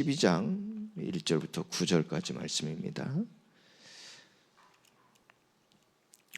12장 1절부터 9절까지 말씀입니다.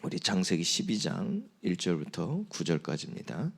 우리 장세기 12장 1절부터 9절까지입니다.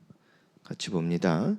같이 봅니다.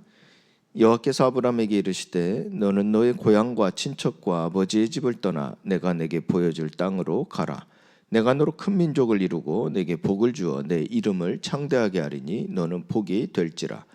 여호와께서 아브라함에게 이르시되 너는 너의 고향과 친척과 아버지의 집을 떠나 내가 내게 보여줄 땅으로 가라. 내가 너로 큰 민족을 이루고 내게 복을 주어 내 이름을 창대하게 하리니 너는 복이 될지라.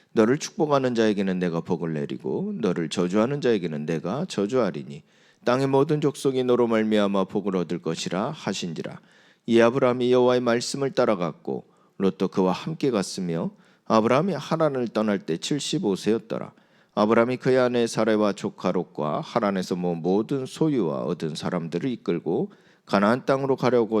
너를 축복하는 자에게는 내가 복을 내리고 너를 저주하는 자에게는 내가 저주하리니 땅의 모든 족속이 너로 말미암아 복을 얻을 것이라 하신지라. 이 아브라함이 여호와의 말씀을 따라갔고 롯도 그와 함께 갔으며 아브라함이 하란을 떠날 때 75세였더라. 아브라함이 그의 아내 사레와 조카 롯과 하란에서 모은 모든 소유와 얻은 사람들을 이끌고 가나안 땅으로 가려고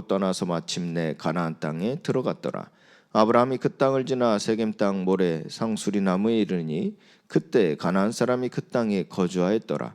떠나서 마침내 가나안 땅에 들어갔더라. 아브라함이 그 땅을 지나 세겜 땅 모래 상수리 나무에 이르니 그때 가나안 사람이 그 땅에 거주하였더라.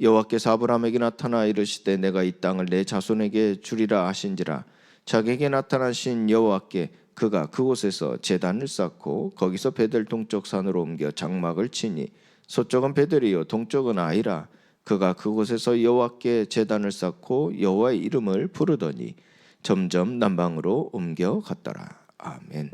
여호와께서 아브라함에게 나타나 이르시되 내가 이 땅을 내 자손에게 주리라 하신지라. 자기에게 나타나신 여호와께 그가 그곳에서 제단을 쌓고 거기서 베델 동쪽 산으로 옮겨 장막을 치니 서쪽은 베델이요 동쪽은 아이라. 그가 그곳에서 여호와께 제단을 쌓고 여호와의 이름을 부르더니 점점 남방으로 옮겨 갔더라 아멘.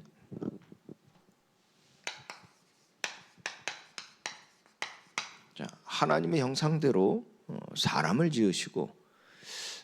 자, 하나님의 형상대로 어, 사람을 지으시고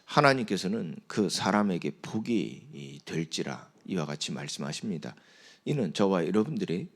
하나님께서는 그 사람에게 복이 될지라 이와 같이 말씀하십니다. 이는 저와 여러분들이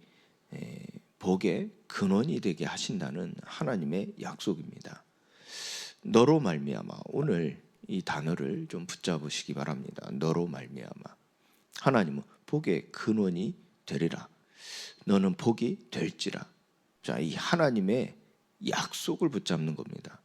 에, 복의 근원이 되게 하신다는 하나님의 약속입니다. 너로 말미암아 오늘 이 단어를 좀 붙잡으시기 바랍니다. 너로 말미암아 하나님은 복의 근원이 되리라. 너는 복이 될지라. 자, 이 하나님의 약속을 붙잡는 겁니다.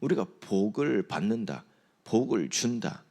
우리가 복을 받는다, 복을 준다.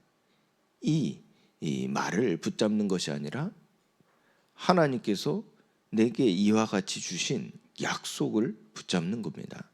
이, 이 말을 붙잡는 것이 아니라 하나님께서 내게 이와 같이 주신 약속을 붙잡는 겁니다.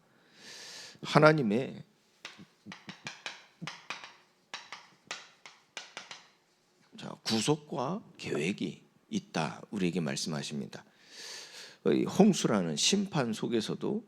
하나님의 자, 구속과 계획이 있다 우리에게 말씀하십니다. 이 홍수라는 심판 속에서도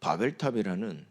바벨탑이라는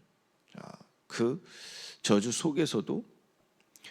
자, 그 저주 속에서도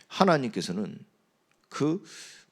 하나님께서는 그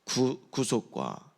구, 구속과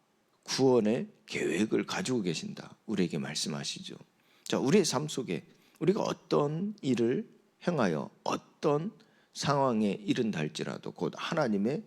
구원의 계획을 가지고 계신다. 우리에게 말씀하시죠. 자, 우리의 삶 속에 우리가 어떤 일을 행하여 어떤 상황에 이른다 할지라도 곧 하나님의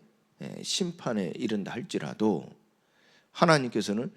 심판에 이른다 할지라도 하나님께서는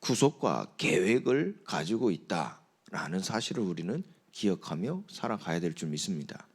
구속과 계획을 가지고 있다라는 사실을 우리는 기억하며 살아가야 될 줄 믿습니다.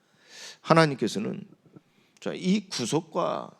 하나님께서는 이 구속과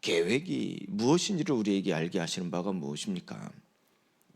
계획이 무엇인지를 우리에게 알게 하시는 바가 무엇입니까?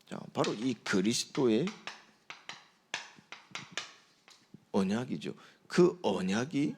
자, 바로 이 그리스도의 언약이죠. 그 언약이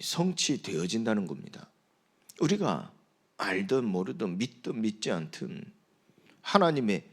성취되어진다는 겁니다. 우리가 알든 모르든 믿든 믿지 않든 하나님의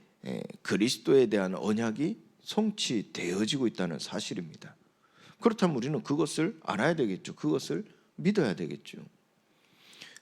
그리스도에 대한 언약이 성취되어지고 있다는 사실입니다. 그렇다면 우리는 그것을 알아야 되겠죠. 그것을 믿어야 되겠죠.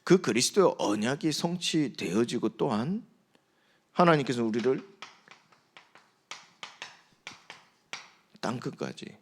그 그리스도의 언약이 성취되어지고 또한 하나님께서 우리를 땅 끝까지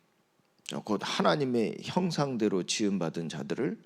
곧 하나님의 형상대로 지음받은 자들을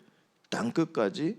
땅 끝까지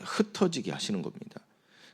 흩어지게 하시는 겁니다.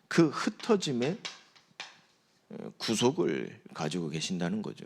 그 흩어짐의 구속을 가지고 계신다는 거죠.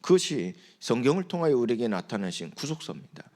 그것이 성경을 통하여 우리에게 나타나신 구속사입니다.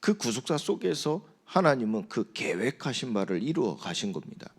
그 구속사 속에서 하나님은 그 계획하신 바를 이루어 가신 겁니다.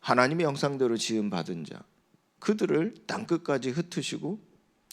하나님의 형상대로 지음 받은 자 그들을 땅 끝까지 흩으시고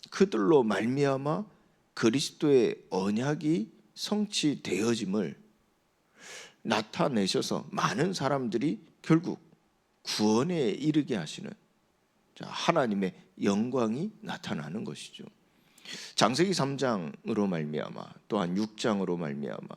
그들로 말미암아 그리스도의 언약이 성취되어짐을 나타내셔서 많은 사람들이 결국 구원에 이르게 하시는 하나님의 영광이 나타나는 것이죠. 장세기 3장으로 말미암아 또한 6장으로 말미암아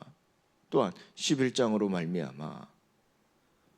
또한 11장으로 말미암아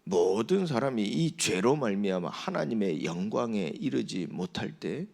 모든 사람이 이 죄로 말미암아 하나님의 영광에 이르지 못할 때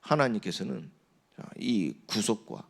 하나님께서는 이 구속과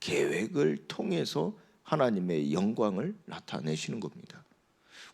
계획을 통해서 하나님의 영광을 나타내시는 겁니다.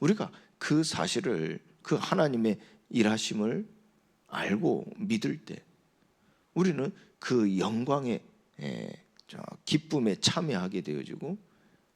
우리가 그 사실을 그 하나님의 일하심을 알고 믿을 때 우리는 그 영광의 기쁨에 참여하게 되어지고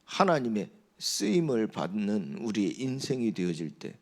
하나님의 쓰임을 받는 우리의 인생이 되어질 때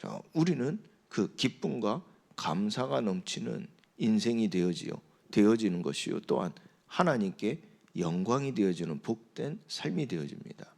자, 우리는 그 기쁨과 감사가 넘치는 인생이 되어지요 되어지는 것이요 또한 하나님께 영광이 되어지는 복된 삶이 되어집니다.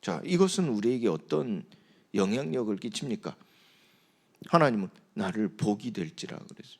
자, 이것은 우리에게 어떤 영향력을 끼칩니까? 하나님은 나를 복이 될지라 그랬어요.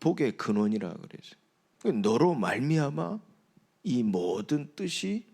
복의 근원이라 그랬어요. 너로 말미암아 이 모든 뜻이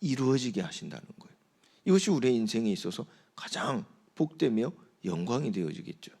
이루어지게 하신다는 거예요. 이것이 우리의 인생에 있어서 가장 복되며 영광이 되어지겠죠.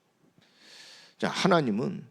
자, 하나님은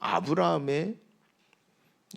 아브라함의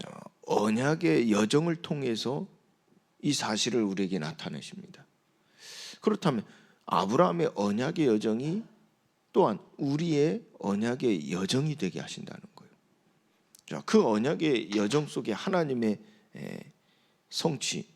어, 언약의 여정을 통해서 이 사실을 우리에게 나타내십니다. 그렇다면 아브라함의 언약의 여정이 또한 우리의 언약의 여정이 되게 하신다는 거예요. 자, 그 언약의 여정 속에 하나님의 에, 성취,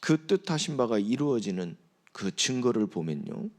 그 뜻하신 바가 이루어지는 그 증거를 보면요.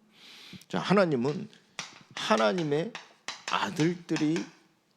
자, 하나님은 하나님의 아들들이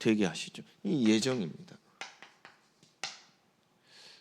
되게 하시죠. 이 예정입니다.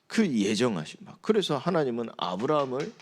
그 예정하신 바. 그래서 하나님은 아브라함을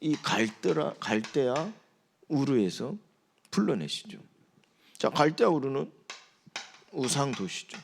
이 갈대라 갈대아 우르에서 불러내시죠. 자, 갈대아 우르는 우상 도시죠.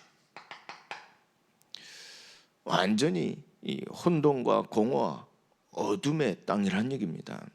완전히 이 혼돈과 공허와 어둠의 땅이란 얘기입니다.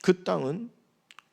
그 땅은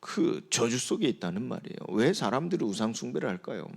그 저주 속에 있다는 말이에요. 왜 사람들이 우상 숭배를 할까요?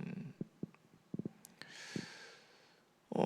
어,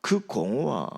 그 공허와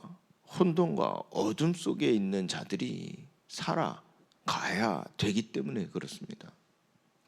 혼돈과 어둠 속에 있는 자들이 살아가야 되기 때문에 그렇습니다.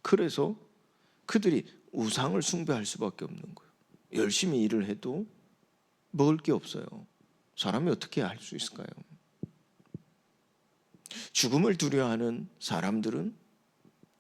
그래서 그들이 우상을 숭배할 수밖에 없는 거예요. 열심히 일을 해도 먹을 게 없어요. 사람이 어떻게 할 수 있을까요? 죽음을 두려워하는 사람들은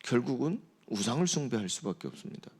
결국은 우상을 숭배할 수밖에 없습니다.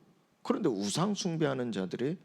그런데 우상 숭배하는 자들의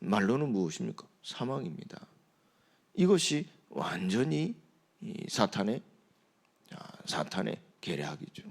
말로는 무엇입니까? 사망입니다. 이것이 완전히 사탄의 사탄의 계략이죠.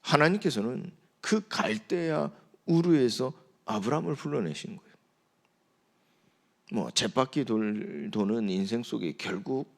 하나님께서는 그 갈대아 우르에서 아브라함을 불러내신 거예요. 뭐 쳇바퀴 돌, 도는 인생 속에 결국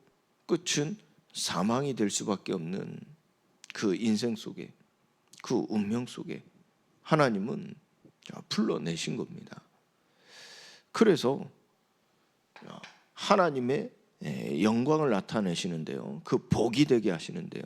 끝은 사망이 될 수밖에 없는 그 인생 속에 그 운명 속에 하나님은 불러내신 겁니다. 그래서 하나님의 영광을 나타내시는데요. 그 복이 되게 하시는데요.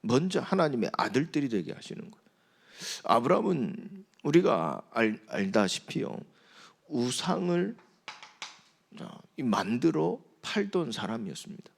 먼저 하나님의 아들들이 되게 하시는 거예요. 아브라함은 우리가 알, 알다시피요. 우상을 만들어 팔던 사람이었습니다.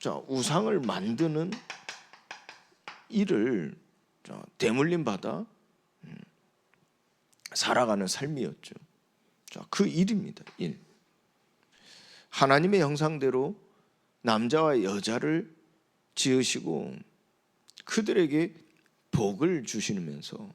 자, 우상을 만드는 일을 대물림 받아 음, 살아가는 삶이었죠. 자, 그 일입니다. 일. 하나님의 형상대로 남자와 여자를 지으시고 그들에게 복을 주시면서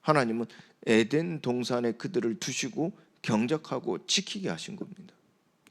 하나님은 에덴 동산에 그들을 두시고 경작하고 지키게 하신 겁니다.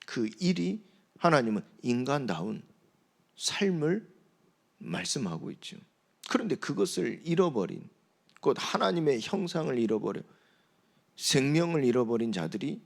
그 일이 하나님은 인간다운 삶을 말씀하고 있죠. 그런데 그것을 잃어버린 곧 하나님의 형상을 잃어버려 생명을 잃어버린 자들이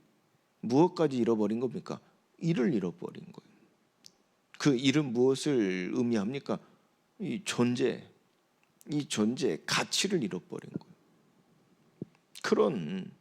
무엇까지 잃어버린 겁니까? 일을 잃어버린 거예요. 그 일은 무엇을 의미합니까? 이 존재, 이 존재의 가치를 잃어버린 거예요. 그런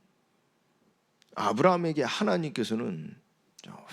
아브라함에게 하나님께서는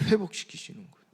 회복시키시는 거예요.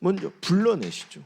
먼저 불러내시죠.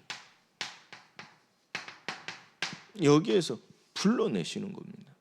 여기에서 불러내시는 겁니다.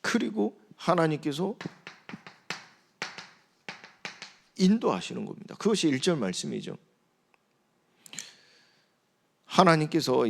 그리고 하나님께서 인도하시는 겁니다. 그것이 1절 말씀이죠. 하나님께서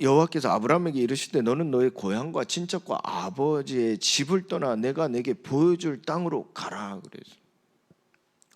여호와께서 아브라함에게 이르시되 너는 너의 고향과 친척과 아버지의 집을 떠나 내가 내게 보여줄 땅으로 가라 그래서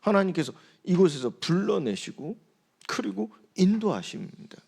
하나님께서 이곳에서 불러내시고 그리고 인도하십니다.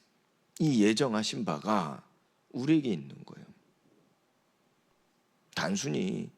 이 예정하신 바가 우리에게 있는 거예요. 단순히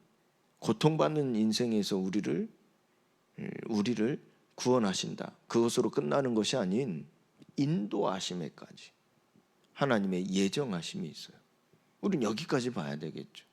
고통받는 인생에서 우리를 우리를 구원하신다. 그것으로 끝나는 것이 아닌 인도하심에까지 하나님의 예정하심이 있어요. 우리는 여기까지 봐야 되겠죠.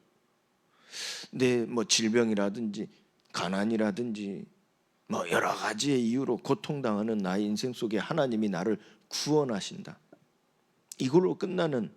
내 뭐 질병이라든지 가난이라든지 뭐 여러 가지의 이유로 고통당하는 나의 인생 속에 하나님이 나를 구원하신다. 이걸로 끝나는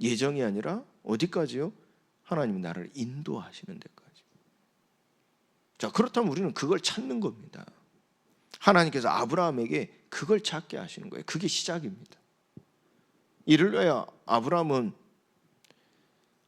예정이 아니라 어디까지요? 하나님이 나를 인도하시는 데까지. 자, 그렇다면 우리는 그걸 찾는 겁니다. 하나님께서 아브라함에게 그걸 찾게 하시는 거예요. 그게 시작입니다. 이를로야 아브라함은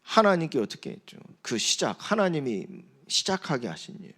하나님께 어떻게 했죠? 그 시작, 하나님이 시작하게 하신 일.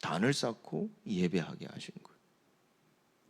단을 쌓고 예배하게 하신 거예요.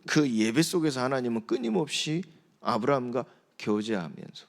그 예배 속에서 하나님은 끊임없이 아브라함과 교제하면서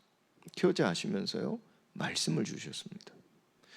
교제하시면서요 말씀을 주셨습니다.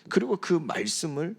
그리고 그 말씀을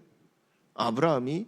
아브라함이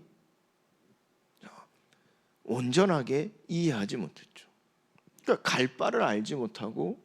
온전하게 이해하지 못했죠. 그러니까 갈 바를 알지 못하고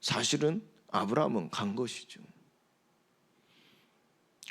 사실은 아브라함은 간 것이죠.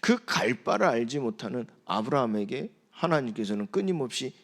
그 갈 바를 알지 못하는 아브라함에게 하나님께서는 끊임없이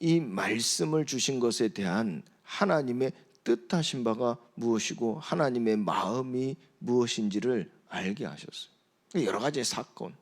이 말씀을 주신 것에 대한 하나님의 뜻하신 바가 무엇이고 하나님의 마음이 무엇인지를 알게 하셨어요. 여러 가지의 사건,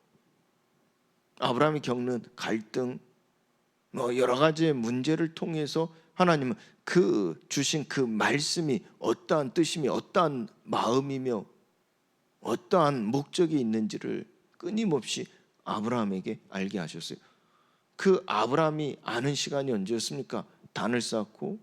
아브라함이 겪는 갈등, 뭐 여러 가지의 문제를 통해서 하나님은 그 주신 그 말씀이 어떠한 뜻이며 어떠한 마음이며 어떠한 목적이 있는지를 끊임없이 아브라함에게 알게 하셨어요. 그 아브라함이 아는 시간이 언제였습니까? 단을 쌓고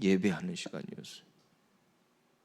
예배하는 시간이었어요.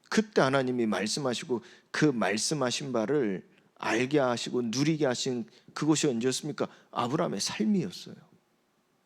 그때 하나님이 말씀하시고 그 말씀하신 바를 알게 하시고 누리게 하신 그것이 언제였습니까? 아브라함의 삶이었어요.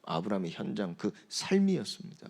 아브라함의 현장 그 삶이었습니다.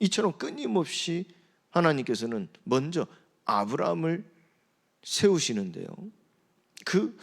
이처럼 끊임없이 하나님께서는 먼저 아브라함을 세우시는데요. 그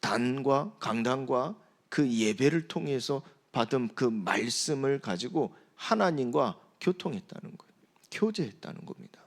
단과 강단과 그 예배를 통해서 받은 그 말씀을 가지고 하나님과 교통했다는 거예요. 교제했다는 겁니다.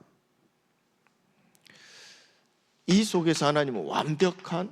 이 속에서 하나님은 완벽한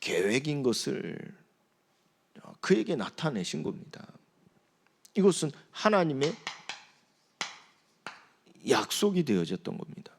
계획인 것을 그에게 나타내신 겁니다. 이것은 하나님의 약속이 되어졌던 겁니다.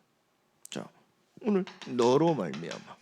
자, 오늘 너로 말미암아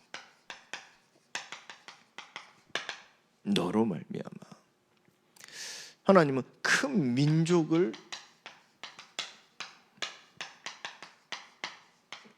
너로 말미암아 하나님은 큰 민족을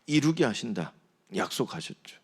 이루게 하신다 약속하셨죠.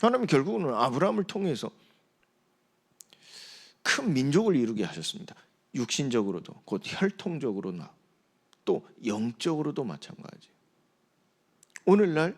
하나님 결국은 아브라함을 통해서 큰 민족을 이루게 하셨습니다. 육신적으로도 곧 혈통적으로나 또 영적으로도 마찬가지. 오늘날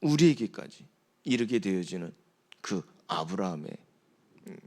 우리에게까지 이르게 되어지는 그 아브라함의 음,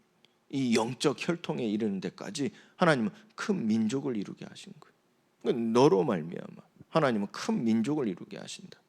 이 영적 혈통에 이르는 데까지 하나님은 큰 민족을 이루게 하신 거예요. 그러니까 너로 말미암아 하나님은 큰 민족을 이루게 하신다.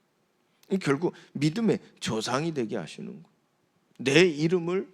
이 결국 믿음의 조상이 되게 하시는 거예요. 내 이름을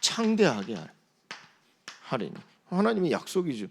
창대하게 하리니 하나님의 약속이죠.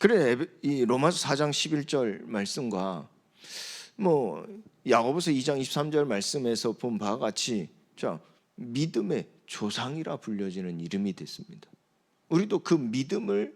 그래 이 로마서 4장 11절 말씀과 뭐 야고보서 2장 23절 말씀에서 본 바와 같이 자 믿음의 조상이라 불려지는 이름이 됐습니다. 우리도 그 믿음을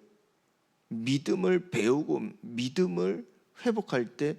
믿음을 배우고 믿음을 회복할 때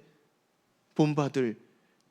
본받을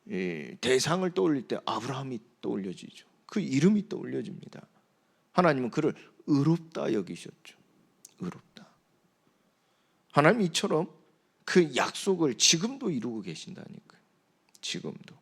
예, 대상을 떠올릴 때 아브라함이 떠올려지죠. 그 이름이 떠올려집니다. 하나님은 그를 의롭다 여기셨죠. 의롭다. 하나님 이처럼 그 약속을 지금도 이루고 계신다니까요. 지금도.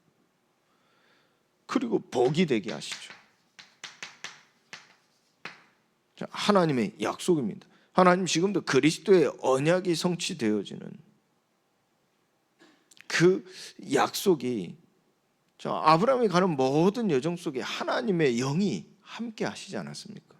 그리고 복이 되게 하시죠. 자, 하나님의 약속입니다. 하나님 지금도 그리스도의 언약이 성취되어지는 그 약속이 자, 아브라함이 가는 모든 여정 속에 하나님의 영이 함께 하시지 않았습니까?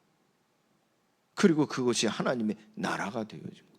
그리고 그것이 하나님의 나라가 되어진 거.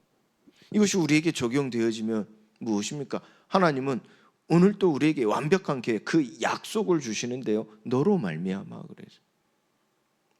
이것이 우리에게 적용되어지면 무엇입니까? 하나님은 오늘 또 우리에게 완벽한 계획, 그 약속을 주시는데요. 너로 말미암아 그래서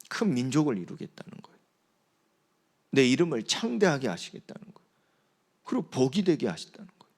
큰 민족을 이루겠다는 거예요. 내 이름을 창대하게 하시겠다는 거예요. 그리고 복이 되게 하시다는 거예요.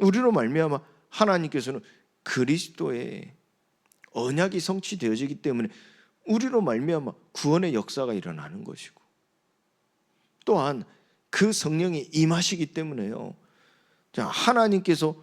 우리로 말미암아 하나님께서는 그리스도의 언약이 성취되어지기 때문에 우리로 말미암아 구원의 역사가 일어나는 것이고 또한 그 성령이 임하시기 때문에요. 자, 하나님께서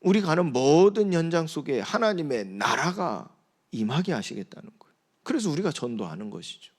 우리 가는 모든 현장 속에 하나님의 나라가 임하게 하시겠다는 거예요. 그래서 우리가 전도하는 것이죠.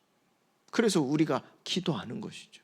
그래서 우리가 기도하는 것이죠.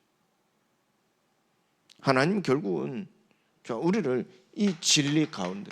하나님 결국은 자, 우리를 이 진리 가운데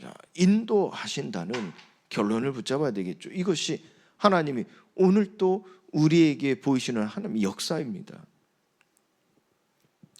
자, 인도하신다는 결론을 붙잡아야 되겠죠. 이것이 하나님이 오늘 또 우리에게 보이시는 하나님의 역사입니다.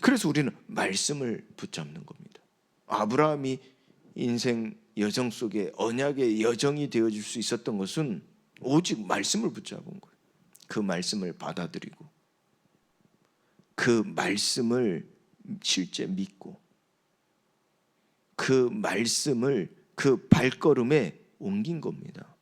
그래서 우리는 말씀을 붙잡는 겁니다. 아브라함이 인생 여정 속에 언약의 여정이 되어줄 수 있었던 것은 오직 말씀을 붙잡은 거예요. 그 말씀을 받아들이고 그 말씀을 실제 믿고 그 말씀을 그 발걸음에 옮긴 겁니다.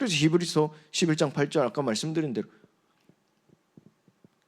그래서 히브리서 11장 8절 아까 말씀드린 대로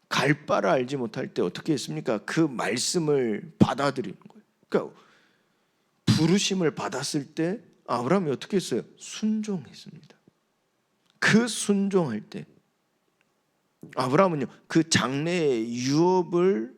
갈 바를 알지 못할 때 어떻게 했습니까? 그 말씀을 받아들이는 거예요. 그러니까 부르심을 받았을 때 아브라함이 어떻게 했어요? 순종했습니다. 그 순종할 때 아브라함은요 그 장래의 유업을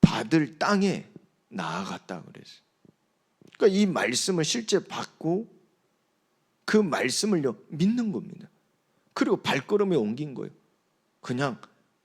받을 땅에 나아갔다 그랬어요. 그러니까 이 말씀을 실제 받고 그 말씀을요 믿는 겁니다. 그리고 발걸음에 옮긴 거예요. 그냥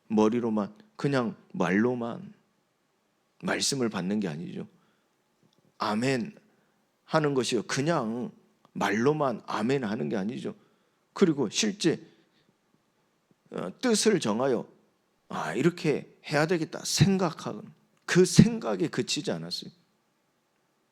머리로만 그냥 말로만 말씀을 받는 게 아니죠. 아멘 하는 것이요. 그냥 말로만 아멘 하는 게 아니죠. 그리고 실제 어, 뜻을 정하여 아 이렇게 해야 되겠다 생각하는 그 생각에 그치지 않았어요.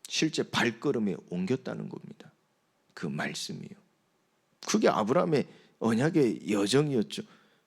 실제 발걸음에 옮겼다는 겁니다. 그 말씀이요. 그게 아브라함의 언약의 여정이었죠.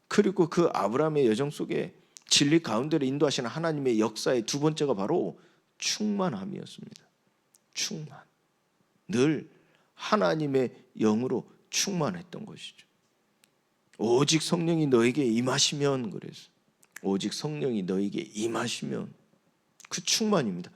그리고 그 아브라함의 여정 속에 진리 가운데로 인도하시는 하나님의 역사의 두 번째가 바로 충만함이었습니다. 충만. 늘 하나님의 영으로 충만했던 것이죠. 오직 성령이 너에게 임하시면 그래서 오직 성령이 너에게 임하시면 그 충만입니다.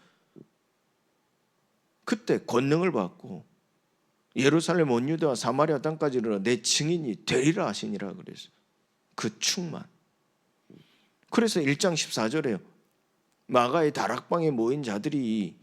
그때 권능을 받고 예루살렘 온 유대와 사마리아 땅까지 이르러 내 증인이 되리라 하시니라 그래서 그 충만. 그래서 1장 14절에요. 마가의 다락방에 모인 자들이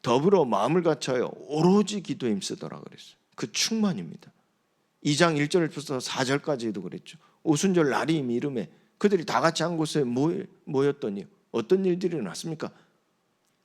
더불어 마음을 갖춰요 오로지 기도에 힘쓰더라 그랬어요. 그 충만입니다. 2장 1절부터 4절까지도 그랬죠. 오순절 날이 이름에 그들이 다 같이 한 곳에 모였더니 어떤 일들이 났습니까?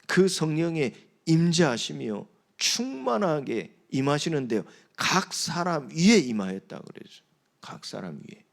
그 성령의 임재하심이요 충만하게 임하시는데요. 각 사람 위에 임하였다 그러죠. 각 사람 위에.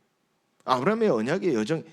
아브라함의 언약의 여정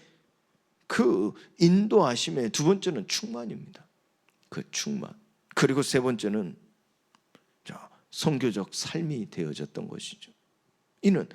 그 인도하심의 두 번째는 충만입니다. 그 충만. 그리고 세 번째는 성교적 삶이 되어졌던 것이죠. 이는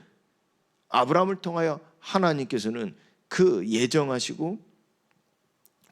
아브라함을 통하여 하나님께서는 그 예정하시고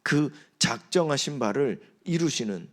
그 작정하신 바를 이루시는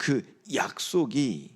그 약속이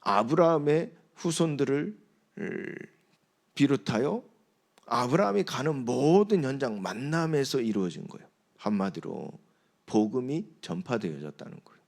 아브라함의 후손들을 비롯하여 아브라함이 가는 모든 현장 만남에서 이루어진 거예요. 한마디로 복음이 전파되어졌다는 거예요.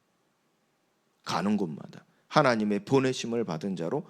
가는 곳마다 하나님의 보내심을 받은 자로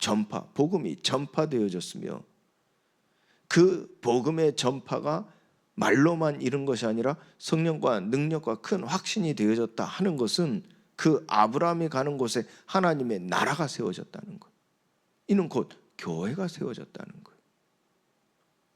전파, 복음이 전파되어졌으며 그 복음의 전파가 말로만 이른 것이 아니라 성령과 능력과 큰 확신이 되어졌다 하는 것은 그 아브라함이 가는 곳에 하나님의 나라가 세워졌다는 것. 이는 곧 교회가 세워졌다는 거예요.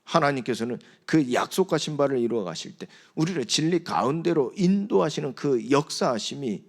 하나님께서는 그 약속하신 바를 이루어 가실 때 우리를 진리 가운데로 인도하시는 그 역사하심이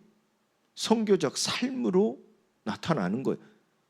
성교적 삶으로 나타나는 거예요.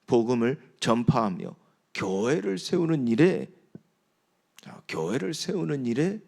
복음을 전파하며 교회를 세우는 일에 교회를 세우는 일에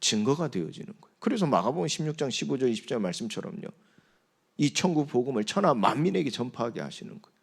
증거가 되어지는 거예요. 그래서 마가복음 16장 15절 20절 말씀처럼요. 이 천국 복음을 천하 만민에게 전파하게 하시는 거예요.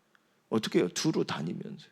어떻게 해요? 두루 다니면서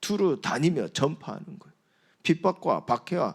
두루 다니며 전파하는 거예요. 핍박과 박해와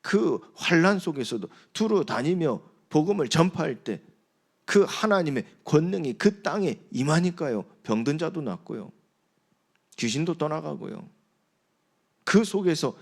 그 환란 속에서도 두루 다니며 복음을 전파할 때 그 하나님의 권능이 그 땅에 임하니까요. 병든 자도 낫고요. 귀신도 떠나가고요. 그 속에서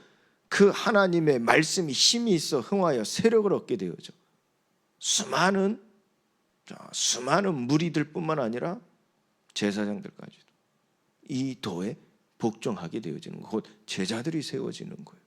그 하나님의 말씀이 힘이 있어 흥하여 세력을 얻게 되어져. 수많은 수많은 무리들뿐만 아니라 제사장들까지도 이 도에 복종하게 되어지는 것, 곧 제자들이 세워지는 거예요.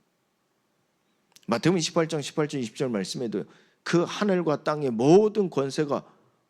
마태복음 28장 18절 20절 말씀에도 그 하늘과 땅의 모든 권세가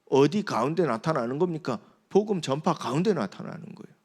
어디 가운데 나타나는 겁니까? 복음 전파 가운데 나타나는 거예요.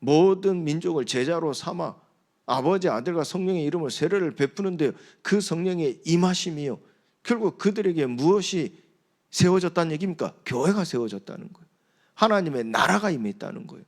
모든 민족을 제자로 삼아 아버지 아들과 성령의 이름으로 세례를 베푸는데 그 성령의 임하심이요. 결국 그들에게 무엇이 세워졌다는 얘기입니까? 교회가 세워졌다는 거예요. 하나님의 나라가 임했다는 거예요.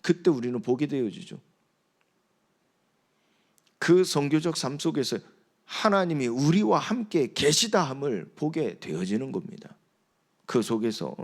그때 우리는 보게 되어지죠. 그 성교적 삶 속에서 하나님이 우리와 함께 계시다함을 보게 되어지는 겁니다. 그 속에서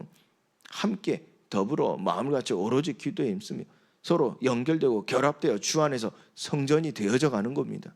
함께 더불어 마음을 같이 오로지 기도에 힘쓰며 서로 연결되고 결합되어 주 안에서 성전이 되어져 가는 겁니다.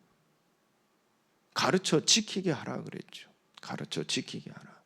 가르쳐 지키게 하라 그랬죠. 가르쳐 지키게 하라.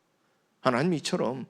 하나님 이처럼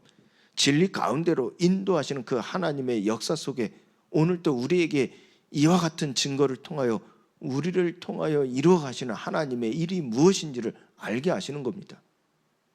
진리 가운데로 인도하시는 그 하나님의 역사 속에 오늘도 우리에게 이와 같은 증거를 통하여 우리를 통하여 이루어 가시는 하나님의 일이 무엇인지를 알게 하시는 겁니다.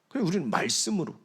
그래서 우리는 말씀으로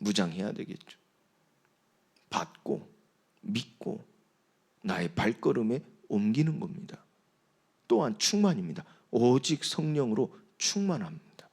무장해야 되겠죠. 받고 믿고 나의 발걸음에 옮기는 겁니다. 또한 충만입니다. 오직 성령으로 충만합니다.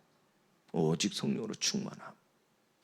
오직 성령으로 충만함.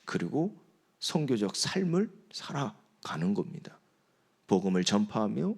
그리고 성교적 삶을 살아가는 겁니다. 복음을 전파하며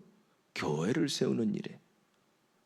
교회를 세우는 일에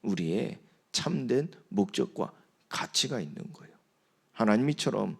우리의 참된 목적과 가치가 있는 거예요. 하나님이처럼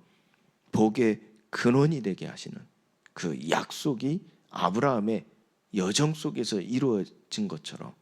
복의 근원이 되게 하시는 그 약속이 아브라함의 여정 속에서 이루어진 것처럼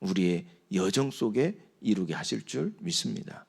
우리의 여정 속에 이루게 하실 줄 믿습니다.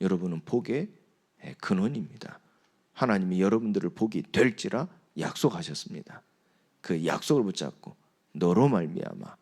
여러분은 복의 근원입니다. 하나님이 여러분들을 복이 될지라 약속하셨습니다. 그 약속을 붙잡고 너로 말미암아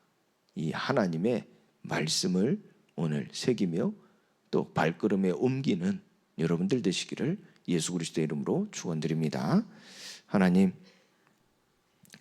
이 하나님의 말씀을 오늘 새기며 또 발걸음에 옮기는 여러분들 되시기를 예수 그리스도의 이름으로 축원드립니다. 하나님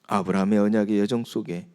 아브라함의 언약의 여정 속에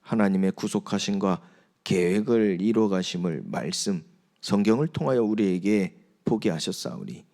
하나님의 구속하심과 계획을 이루어 가심을 말씀 성경을 통하여 우리에게 보게 하셨사오니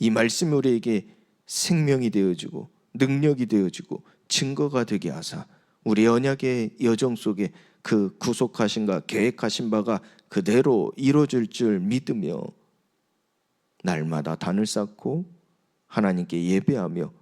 이 말씀이 우리에게 생명이 되어지고 능력이 되어지고 증거가 되게 하사 우리 언약의 여정 속에 그 구속하신가 계획하신 바가 그대로 이루어질 줄 믿으며 날마다 단을 쌓고 하나님께 예배하며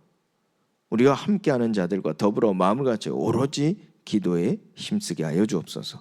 우리가 함께하는 자들과 더불어 마음을 같이 오로지 기도에 힘쓰게 하여 주옵소서.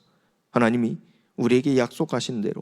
하나님이 우리에게 약속하신 대로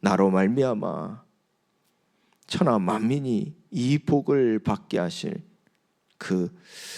나로 말미암아 천하 만민이 이 복을 받게 하실 그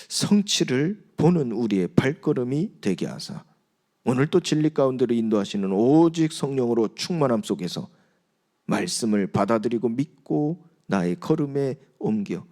성취를 보는 우리의 발걸음이 되게 하사 오늘 또 진리 가운데로 인도하시는 오직 성령으로 충만함 속에서 말씀을 받아들이고 믿고 나의 걸음에 옮겨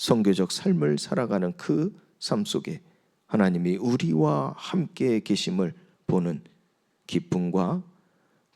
성교적 삶을 살아가는 그 삶 속에 하나님이 우리와 함께 계심을 보는 기쁨과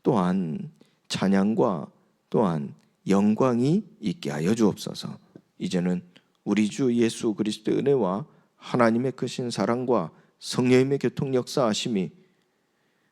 또한 찬양과 또한 영광이 있게 하여 주옵소서. 이제는 우리 주 예수 그리스도의 은혜와 하나님의 크신 사랑과 성령님의 교통 역사하심이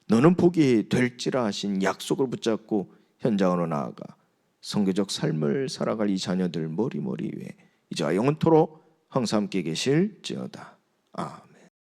너는 복이 될지라 하신 약속을 붙잡고 현장으로 나아가 성교적 삶을 살아갈 이 자녀들 머리머리 위에 이제와 영원토록 항상 함께 계실지어다. 아멘.